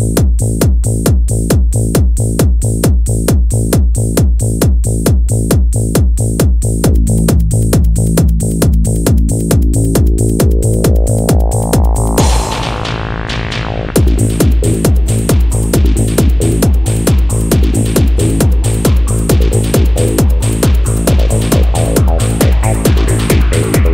Thank you.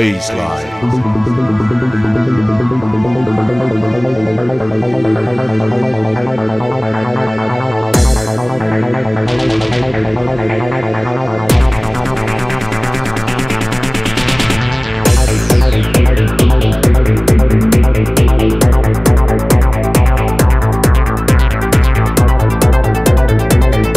Bass